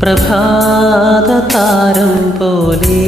പ്രഭാത താരം പോലെ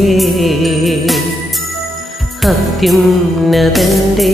അത്യുന്നതന്റെ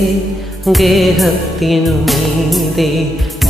ഗേഹത്തിനു മീതെ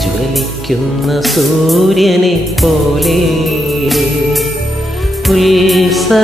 ജ്വലിക്കുന്ന സൂര്യനെ പോലെ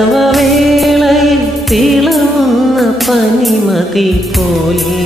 ഉത്സവവേളയിൽ തിളങ്ങുന്ന പനിമതി പോലെ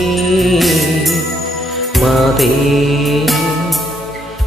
മാതേ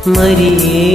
മരിയേ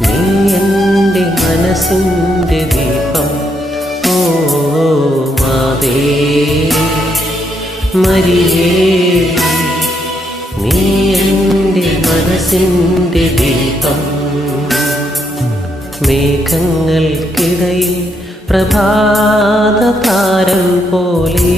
നീ എന്റെ മനസ്സിന്റെ ദീപം. ഓ മാതേ മരിയേ നീ എന്റെ മനസ്സിന്റെ ദീപം. മേഘങ്ങൾക്കിടയിൽ പ്രഭാത താരം പോലെ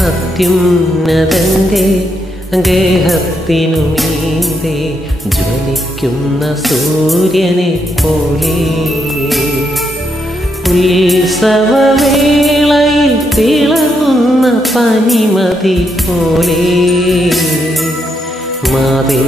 അത്യുന്നതന്റെ ഗേഹത്തിനു മീതെ ജ്വലിക്കുന്ന സൂര്യനെ പോലെ. ഉത്സവവേളയിൽ തിളങ്ങുന്ന പനിമതി പോലെ. മാതേ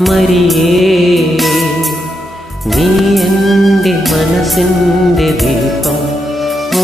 മരിയേ നീ എന്റെ മനസ്സിന്റെ ദീപം. ഓ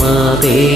മാതേ.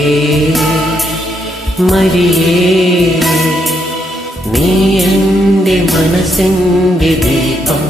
മരിയേ നീ എന്റെ മനസ്സിന്റെ ദീപം